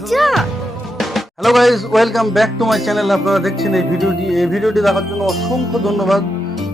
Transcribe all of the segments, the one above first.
Hello guys welcome back to my channel আপনারা দেখছেন এই ভিডিওটি। এই ভিডিওটি দেখার জন্য অসংখ্য ধন্যবাদ।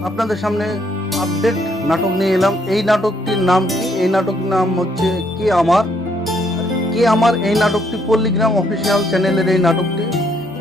আপনাদের সামনে আপডেট নাটক নিয়ে এলাম। এই নাটকটির নাম কি? এই নাটকটির নাম হচ্ছে কে আমার? কে আমার? এই নাটকটি পল্লীগ্রাম অফিসিয়াল চ্যানেলের এই নাটকটি।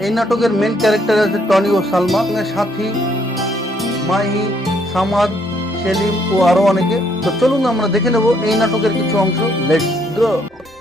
এই নাটকের মেন ক্যারেক্টার আছে টনি ও সালমা। সঙ্গে সাথী, মাহি, সামাদ, সেলিম ও আরও অনেকে। তো চলুন আমরা দেখে নেব এই নাটকের কিছু অংশ। লেটস গো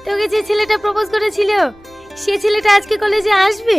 তোকে যে ছেলেটা প্রপোজ করেছিল সে ছেলেটা আজকে কলেজে আসবে?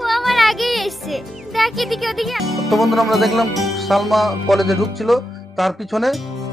ও আমার আগেই এসেছে। দেখ এদিকে ওদিকে। তো বন্ধুরা আমরা দেখলাম সালমা কলেজে ঢুকছিল তার পিছনে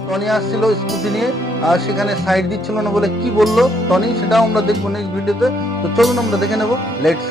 টনি আসছিল স্কুটি নিয়ে আর সেখানে সাইড দিচ্ছিল না বলে কি বলল টনি সেটাও আমরা দেখব নেক্সট ভিডিওতে তো চলুন আমরা দেখে নেব লেটস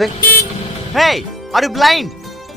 দেখ। হেই আর ইউ ব্লাইন্ড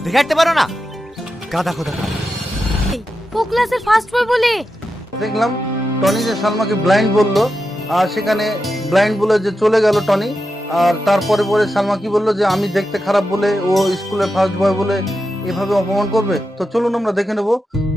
দেখাতে পারো না? গাদা খোদা ও ক্লাসের ফার্স্ট বয় বলে? দেখলাম টনি যে সালমাকে ব্লাইন্ড বলল আর সেখানে ব্লাইন্ড বলে যে চলে গেল টনি। আর তারপরে পরে সালমা কি বলল যে আমি দেখতে খারাপ বলে ও স্কুলের ফার্স্ট বয় বলে এভাবে অপমান করবে? তো চলুন আমরা দেখে নেব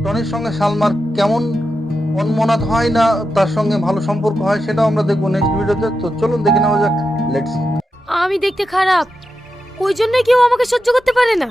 টনির সঙ্গে সালমার কেমন অনমনাত হয় না তার সঙ্গে ভালো সম্পর্ক হয় সেটাও আমরা দেখব নেক্সট ভিডিওতে তো। চলুন দেখে নেওয়া যাক লেটস আমি দেখতে খারাপ। ওই জন্য কেউ আমাকে সহ্য করতে পারে না?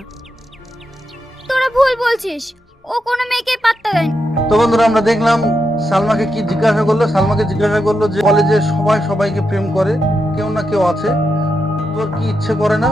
তোরা ভুল বলছিস। ও কোনো মেয়েকে পাত্তা দেয়। তো বন্ধুরা আমরা দেখলাম সালমাকে কি জিজ্ঞাসা করল? সালমাকে জিজ্ঞাসা করল যে কলেজে সবাই সবাইকে প্রেম করে কেউ না কেউ আছে। তোর কি ইচ্ছে করে না?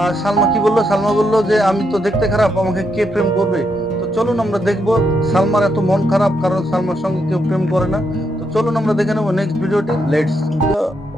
আর সালমা কি বলল? সালমা বলল যে আমি তো দেখতে খারাপ আমাকে কে প্রেম করবে? তো চলুন আমরা দেখব সালমার এত মন খারাপ কারণ সালমার সঙ্গে কেউ প্রেম করে না। তো চলুন আমরা দেখে নেব নেক্সট ভিডিওটি লেটস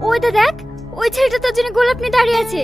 ওইটা দেখ ওই ছেলেটা তোর জন্য গোলাপ নিয়ে দাঁড়িয়ে আছে।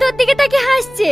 তোর দিকে তাকে হাসছে।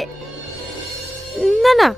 না না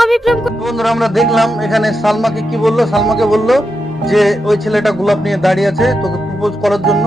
আমি প্রেম বন্ধুরা আমরা দেখলাম এখানে সালমাকে কি বলল? সালমাকে বলল যে ওই ছেলেটা গোলাপ নিয়ে দাঁড়িয়ে আছে তোকে প্রপোজ করার জন্য।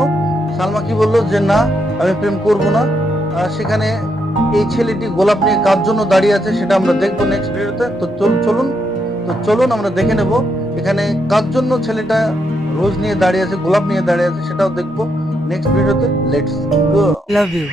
সালমা কি বলল? যে না আমি প্রেম করব না। আর সেখানে এই ছেলেটি গোলাপ নিয়ে কার জন্য দাঁড়িয়ে আছে সেটা আমরা দেখব নেক্সট ভিডিওতে তো চল- চলুন। তো চলুন আমরা দেখে নেব। এখানে কার জন্য ছেলেটা রোজ নিয়ে দাঁড়িয়ে আছে গোলাপ নিয়ে দাঁড়িয়ে আছে সেটাও দেখব নেক্সট ভিডিওতে লেটস গো লাভ ইউ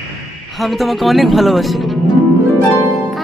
আমি তোমাকে অনেক ভালোবাসি।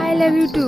আই লাভ ইউ টু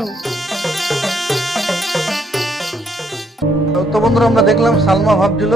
তো বন্ধুরা, আমরা দেখলাম সালমা ভাবছিল,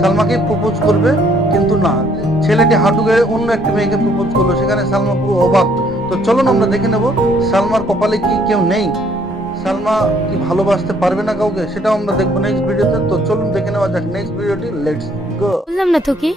সালমাকে প্রপোজ করবে, কিন্তু না। ছেলেটি হাঁটু গেড়ে অন্য একটি মেয়েকে প্রপোজ করল, সেখানে সালমা পুরো অবাক। তো চলুন, আমরা দেখে নেব সালমার কপালে কি কেউ নেই। সালমা কি ভালোবাসতে পারবে না কাউকে, সেটাও আমরা দেখব নেক্সট ভিডিওতে। তো চলুন, দেখে নেওয়া যাক নেক্সট ভিডিওটি। লেটস গো বললাম না তোকে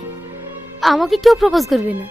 আমাকে কেউ প্রপোজ করবে না।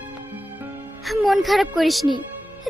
মন খারাপ করিসনি।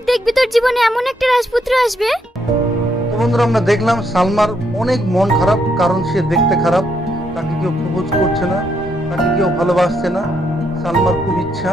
দেখবি তোর জীবনে এমন একটা রাজপুত্র আসবে। তো বন্ধুরা আমরা দেখলাম সালমার অনেক মন খারাপ কারণ সে দেখতে খারাপ। তাকে কেউ প্রপোজ করছে না তাকে কেউ ভালোবাসছে না। সালমার খুব ইচ্ছা।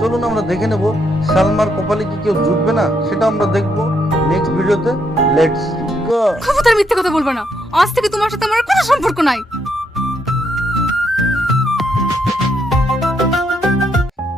চলুন আমরা দেখে নেব সালমার কপালে কি কেউ জুটবে না? সেটা আমরা দেখব নেক্সট ভিডিওতে। লেটস গো খবরদার মিথ্যে কথা বলব না। আজ থেকে তোমার সাথে আমার কোনো সম্পর্ক নাই।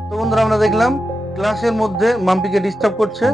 তো বন্ধুরা আমরা দেখলাম ক্লাসের মধ্যে মাম্পিকে ডিস্টার্ব করছে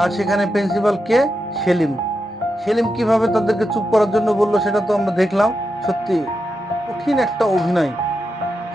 আর সেখানে প্রিন্সিপাল কে? সেলিম। সেলিম কীভাবে তাদেরকে চুপ করার জন্য বলল সেটা তো আমরা দেখলাম। সত্যি কঠিন একটা অভিনয়।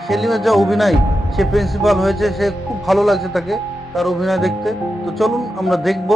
সেলিমের যা অভিনয়, সে প্রিন্সিপাল হয়েছে, সে খুব ভালো লাগছে তাকে, তার অভিনয় দেখতে। তো চলুন আমরা দেখব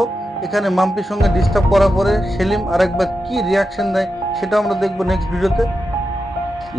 এখানে মাম্পির সঙ্গে ডিস্টার্ব করার পরে সেলিম আরেকবার কি রিয়াকশন দেয় সেটা আমরা দেখব নেক্সট ভিডিওতে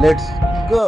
লেটস গো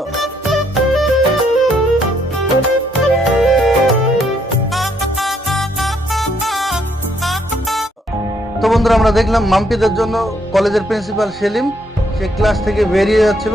বন্ধুরা, আমরা দেখলাম মাম্পিদের জন্য কলেজের প্রিন্সিপাল সেলিম, সে ক্লাস থেকে বেরিয়ে যাচ্ছিল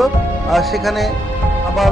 আর সেখানে আবার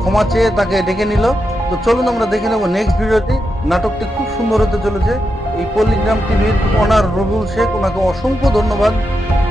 ক্ষমা চেয়ে তাকে ডেকে নিল। তো চলুন আমরা দেখে নেব নেক্সট ভিডিওটি। নাটকটি খুব সুন্দর হতে চলেছে। এই পল্লিগ্রাম টিভির অনার রবিউল শেখ, ওনাকে অসংখ্য ধন্যবাদ।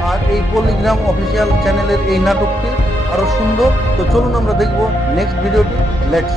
আর এই পল্লিগ্রাম অফিসিয়াল চ্যানেলের এই নাটকটি আরও সুন্দর। তো চলুন আমরা দেখব নেক্সট ভিডিওটি। লেটস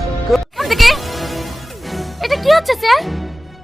এটা কি হচ্ছে, স্যার?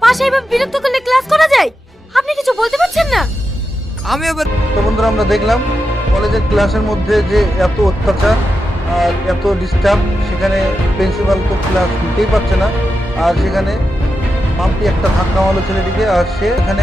পাশে এভাবে বিরক্ত করলে ক্লাস করা যায়? আপনি কিছু বলতে পারছেন না? আমি এবার তো বন্ধুরা আমরা দেখলাম কলেজের ক্লাসের মধ্যে যে এত অত্যাচার আর এত ডিস্টার্ব সেখানে প্রিন্সিপাল তো ক্লাস নিতেই পারছে না। আর সেখানে মাম্পি একটা ধাক্কা মারলো ছেলেটিকে আর সে এখানে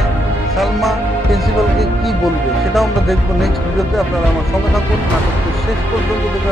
সালমা প্রিন্সিপালকে কি বলবে সেটাও আমরা দেখব নেক্সট ভিডিওতে। আপনারা আমার সঙ্গে থাকুন। নাটকটি শেষ পর্যন্ত দেখে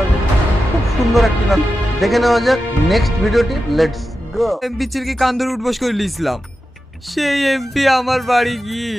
খুব সুন্দর একটি নাটক। দেখে নেওয়া যাক নেক্সট ভিডিওটি লেটস গো এমপি চিরকে কান ধরে উঠবস করে নিয়েছিলাম সেই এমপি আমার বাড়ি গিয়ে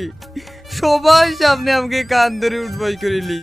সবার সামনে আমাকে কান ধরে উঠবস করে লি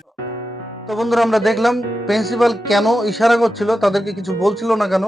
তো বন্ধুরা, আমরা দেখলাম প্রিন্সিপাল কেন ইশারা করছিল, তাদেরকে কিছু বলছিল না কেন?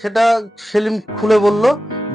সেটা সেলিম খুলে বলল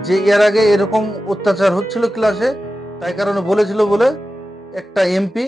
যে এর আগে এরকম অত্যাচার হচ্ছিল ক্লাসে, তাই কারণে বলেছিল বলে একটা এমপি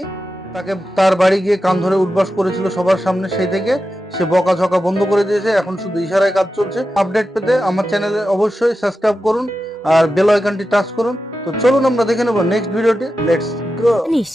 তাকে তার বাড়ি গিয়ে কান ধরে উঠবাস করেছিল সবার সামনে, সেই থেকে সে বকা ঝকা বন্ধ করে দিয়েছে। এখন শুধু ইশারায় কাজ চলছে। আপডেট পেতে আমার চ্যানেলে অবশ্যই সাবস্ক্রাইব করুন। আর বেল আইকনটি টাচ করুন। তো চলুন আমরা দেখে নেব নেক্সট ভিডিওটি লেটস গো জানিস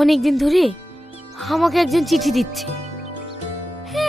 অনেকদিন ধরে আমাকে একজন চিঠি দিচ্ছে।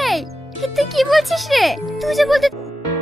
এই তুই কি বলছিস রে? তুই যে বলতে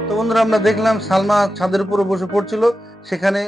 তো বন্ধুরা আমরা দেখলাম সালমা ছাদের উপরে বসে পড়ছিল। সেখানে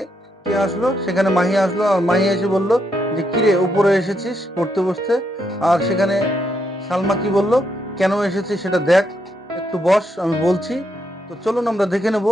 কে আসলো? সেখানে মাহি আসলো আর মাহি এসে বলল যে কিরে উপরে এসেছিস পড়তে বসতে? আর সেখানে সালমা কি বলল? কেন এসেছিস সেটা দেখ একটু বস আমি বলছি। তো চলুন আমরা দেখে নেব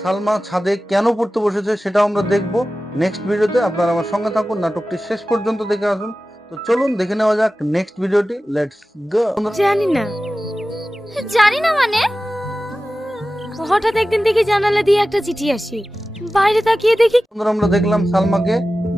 সালমা ছাদে কেন পড়তে বসেছে সেটাও আমরা দেখব। নেক্সট ভিডিওতে আপনারা আমার সঙ্গে থাকুন নাটকটি শেষ পর্যন্ত দেখে আসুন। তো চলুন দেখে নেওয়া যাক নেক্সট ভিডিওটি লেটস গো জানি না। জানি না মানে? হঠাৎ একদিন দেখি জানালা দিয়ে একটা চিঠি আসে। বাইরে তাকিয়ে দেখি আমরা দেখলাম সালমাকে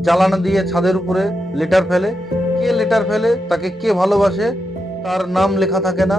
জ্বালানা দিয়ে ছাদের উপরে লেটার ফেলে। কে লেটার ফেলে তাকে কে ভালোবাসে তার নাম লেখা থাকে না।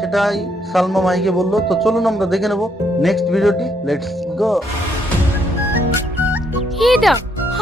সেটাই সালমা মাইকে বলল তো চলুন আমরা দেখে নেব। নেক্সট ভিডিওটি লেটস গো এটা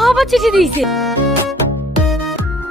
আবার চিঠি দিয়েছে।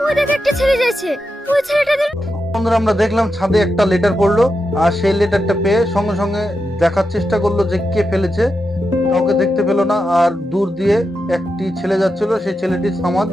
ওই দেখ একটা ছেলে যাচ্ছে। ওই ছেলেটাদের বন্ধুরা আমরা দেখলাম ছাদে একটা লেটার পড়ল আর সেই লেটারটা পেয়ে সঙ্গে সঙ্গে দেখার চেষ্টা করল যে কে ফেলেছে। কাউকে দেখতে পেল না আর দূর দিয়ে একটি ছেলে যাচ্ছিল সেই ছেলেটি সামাদ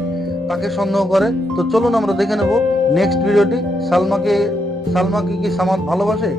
তাকে সন্দেহ করে। তো চলুন আমরা দেখে নেব। নেক্সট ভিডিওটি সালমাকে সালমাকে কি সামাদ ভালোবাসে?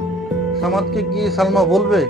সামাদকে কি সালমা বলবে?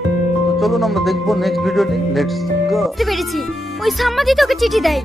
তো চলুন আমরা দেখব নেক্সট ভিডিওটি লেটস গো বুঝতে পেরেছি। ওই সাম্মাদি তোকে চিঠি দেয়।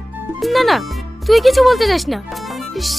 না না তুই কিছু বলতে চাস না।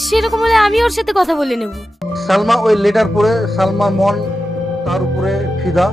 সেরকম হলে আমি ওর সাথে কথা বলে নেব। সালমা ওই লেটার পড়ে সালমার মন তার উপরে ফিদা।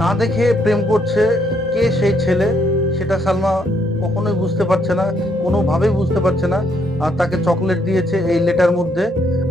না দেখে প্রেম করছে কে সেই ছেলে সেটা সালমা কখনোই বুঝতে পারছে না কোনোভাবেই বুঝতে পারছে না। আর তাকে চকলেট দিয়েছে এই লেটার মধ্যে।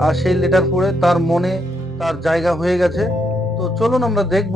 আর সেই লেটার পড়ে তার মনে তার জায়গা হয়ে গেছে। তো চলুন আমরা দেখব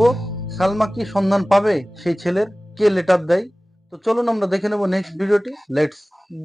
সালমা কি সন্ধান পাবে? সেই ছেলের কে লেটার দেয়? তো চলুন আমরা দেখে নেব নেক্সট ভিডিওটি লেটস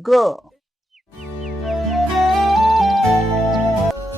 গো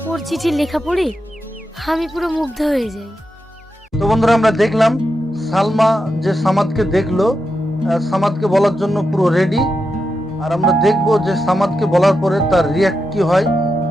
ওর চিঠির লেখা পড়ে আমি পুরো মুগ্ধ হয়ে যাই। তো বন্ধুরা আমরা দেখলাম সালমা যে সামাদকে দেখল সামাদকে বলার জন্য পুরো রেডি আর আমরা দেখব যে সামাদকে বলার পরে তার রিয়াক্ট কি হয়।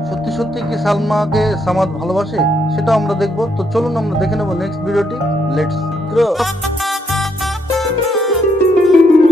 সত্যি সত্যি কি সালমাকে সামাদ ভালোবাসে? সেটা আমরা দেখব। তো চলুন আমরা দেখে নেব নেক্সট ভিডিওটি। লেটস গ্রো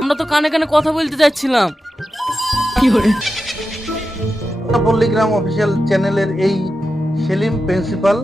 আমরা তো কানে কানে কথা বলতে যাচ্ছিলাম। পল্লীগ্রাম অফিসিয়াল চ্যানেলের এই সেলিম প্রিন্সিপাল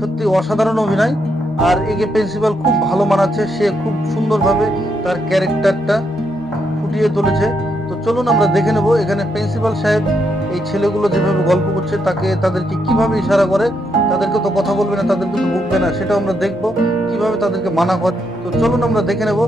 সত্যি অসাধারণ অভিনয়। আর একে প্রিন্সিপাল খুব ভালো মানাচ্ছে সে খুব সুন্দরভাবে তার ক্যারেক্টারটা ফুটিয়ে তুলেছে। তো চলুন আমরা দেখে নেব এখানে প্রিন্সিপাল সাহেব এই ছেলেগুলো যেভাবে গল্প করছে তাকে তাদেরকে কীভাবে ইশারা করে তাদেরকে তো কথা বলবে না তাদেরকে তো বুকবে না সেটা আমরা দেখব। কীভাবে তাদেরকে মানা করে তো চলুন আমরা দেখে নেব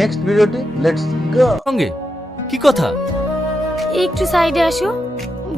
নেক্সট ভিডিওটি লেটস গো সঙ্গে কি কথা? একটু সাইডে আসো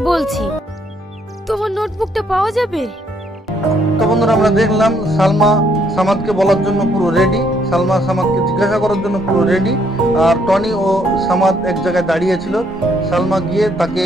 বলছি তোমার নোটবুকটা পাওয়া যাবে? তো বন্ধুরা আমরা দেখলাম সালমা সামাদকে বলার জন্য পুরো রেডি সালমা সামাদকে জিজ্ঞাসা করার জন্য পুরো রেডি আর টনি ও সামাদ এক জায়গায় দাঁড়িয়ে ছিল। সালমা গিয়ে তাকে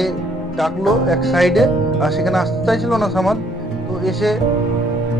ডাকলো এক সাইডে আর সেখানে আসতে চাইছিল না সামাদ। তো এসে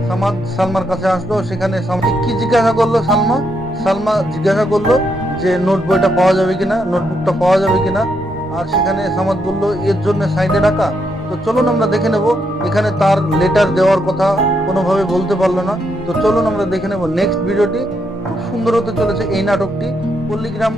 সামাদ সালমার কাছে আসলো, সেখানে কি জিজ্ঞাসা করল সালমা? সালমা জিজ্ঞাসা করল যে নোট বইটা পাওয়া যাবে কিনা? নোটবুকটা পাওয়া যাবে কিনা? আর সেখানে সামাদ বলল, এর জন্য সাইডে ডাকা? তো চলুন আমরা দেখে নেব। এখানে তার লেটার দেওয়ার কথা কোনোভাবে বলতে পারল না। তো চলুন আমরা দেখে নেব। নেক্সট ভিডিওটি খুব সুন্দর হতে চলেছে এই নাটকটি। পল্লীগ্রাম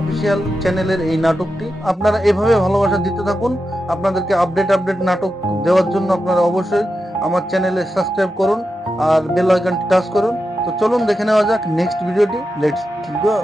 অফিসিয়াল চ্যানেলের এই নাটকটি। আপনারা এভাবে ভালোবাসা দিতে থাকুন। আপনাদেরকে আপডেট আপডেট নাটক দেওয়ার জন্য আপনারা অবশ্যই আমার চ্যানেলে সাবস্ক্রাইব করুন আর বেল আইকনটি টাচ করুন। তো চলুন দেখে নেওয়া যাক নেক্সট ভিডিওটি। লেটস গো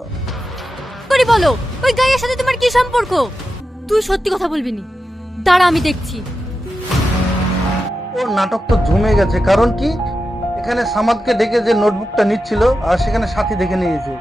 করি বলো ওই গাইয়ের সাথে তোমার কি সম্পর্ক? তুই সত্যি কথা বলবি নি। দাঁড়া আমি দেখছি। ওর নাটক তো জমে গেছে। কারণ কি? এখানে সামাদকে ডেকে যে নোটবুকটা নিচ্ছিল আর সেখানে সাথী দেখে নিয়েছে।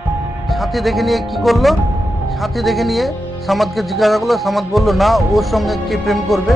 সাথী দেখে নিয়ে কি করল? সাথী দেখে নিয়ে সামাদকে জিজ্ঞাসা করল, সামাদ বলল, না, ওর সঙ্গে কে প্রেম করবে?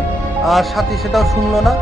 আর সাথী সেটাও শুনলো না।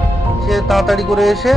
সে তাড়াতাড়ি করে এসে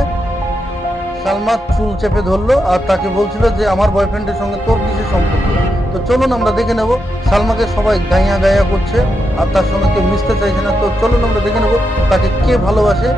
সালমা চুল চেপে ধরলো আর তাকে বলছিল যে, আমার বয়ফ্রেন্ডের সঙ্গে তোর কিছু সম্পর্ক? তো চলুন আমরা দেখে নেব, সালমাকে সবাই গাইয়া গাইয়া করছে আর তার সঙ্গে কেউ মিশতে চাইছে না। তো চলুন আমরা দেখে নেব তাকে কে ভালোবাসে,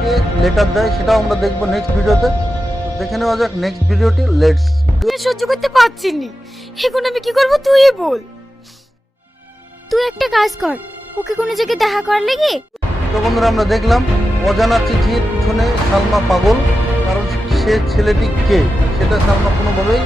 কে লেটার দেয়, সেটাও আমরা দেখব নেক্সট ভিডিওতে দেখে নেওয়া যাক নেক্সট ভিডিওটি লেটস সহ্য করতে পারছি নি। এখন আমি কি করব, তুই বল। তুই একটা কাজ কর, ওকে কোনো জায়গায় দেখা করার লেগে তো বন্ধুরা আমরা দেখলাম, অজানা চিঠির পিছনে সালমা পাগল, কারণ সে ছেলেটি কে? সেটা সালমা কোনোভাবেই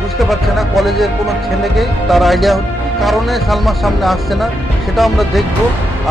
বুঝতে পারছে না, কলেজের কোনো ছেলেকে তার আইডিয়া কারণে সালমার সামনে আসছে না সেটা আমরা দেখব।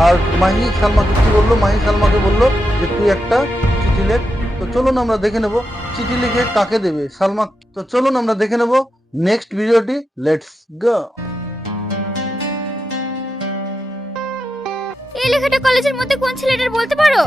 আর মাহি সালমাকে কি বলল? মাহি সালমাকে বলল যে, তুই একটা চিঠি লেখ। তো চলুন আমরা দেখে নেব, চিঠি লিখে কাকে দেবে? সালমা, তো চলুন আমরা দেখে নেব নেক্সট ভিডিওটি লেটস গো লেখাটা কলেজের মধ্যে কোন ছেলেটার বলতে পারো?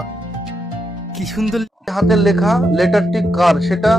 কি সুন্দর হাতের লেখা লেটারটি কার? সেটা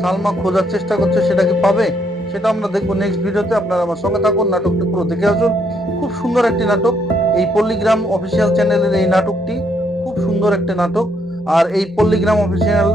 সালমা খোঁজার চেষ্টা করছে সেটা কি পাবে? সেটা আমরা দেখব নেক্সট ভিডিওতে। আপনারা আমার সঙ্গে থাকুন নাটকটি পুরো দেখে আসুন। খুব সুন্দর একটি নাটক। এই পল্লিগ্রাম অফিসিয়াল চ্যানেলের এই নাটকটি খুব সুন্দর একটি নাটক। আর এই পল্লিগ্রাম অফিসিয়াল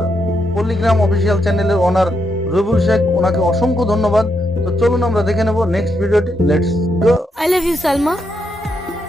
পল্লীগ্রাম অফিসিয়াল চ্যানেলের ওনার রবিউল শেখ ওনাকে অসংখ্য ধন্যবাদ। তো চলুন আমরা দেখে নেব নেক্সট ভিডিওটি let's go I love you Salma.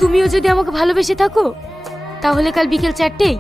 তুমিও যদি আমাকে ভালোবেসে থাকো, তাহলে কাল বিকেল চারটেই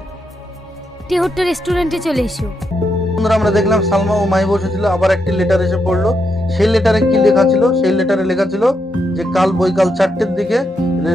টেহট্ট রেস্টুরেন্টে চলে এসো। বন্ধুরা, আমরা দেখলাম সালমা ও মাই বসেছিল আবার একটি লেটার এসে পড়ল। সেই লেটারে কি লেখা ছিল? সেই লেটারে লেখা ছিল যে, কাল বৈকাল চারটের দিকে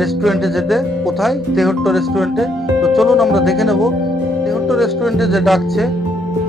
রেস্টুরেন্টে যেতে, কোথায়? তেহট্ট রেস্টুরেন্টে তো চলুন আমরা দেখে নেব, তেহট্ট রেস্টুরেন্টে যে ডাকছে,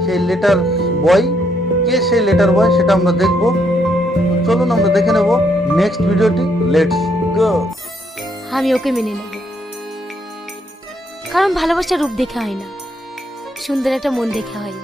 সেই লেটার বয় কে সেই লেটার বয় সেটা আমরা দেখব। চলুন আমরা দেখে নেব নেক্সট ভিডিওটি লেটস গো আমি ওকে মেনে নেব। কারণ ভালোবাসার রূপ দেখে হয় না। সুন্দর একটা মন দেখে হয়।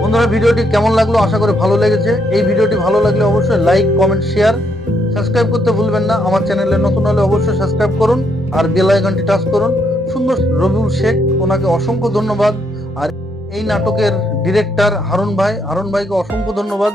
বন্ধুরা, ভিডিওটি কেমন লাগল? আশা করি ভালো লেগেছে। এই ভিডিওটি ভালো লাগলে অবশ্যই লাইক কমেন্ট শেয়ার সাবস্ক্রাইব করতে ভুলবেন না। আমার চ্যানেলে নতুন হলে অবশ্যই সাবস্ক্রাইব করুন আর বেল আইকনটি টাচ করুন। সুন্দর রবিউল শেখ, ওনাকে অসংখ্য ধন্যবাদ। আর এই নাটকের ডিরেক্টর হারুন ভাই, হারুন ভাইকে অসংখ্য ধন্যবাদ।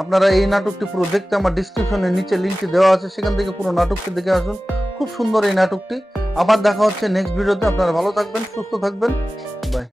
আপনারা এই নাটকটি পুরো দেখতে আমার ডিসক্রিপশনের নিচে লিঙ্কটি দেওয়া আছে। সেখান থেকে পুরো নাটকটি দেখে আসুন। খুব সুন্দর এই নাটকটি। আবার দেখা হচ্ছে নেক্সট ভিডিওতে আপনারা ভালো থাকবেন সুস্থ থাকবেন।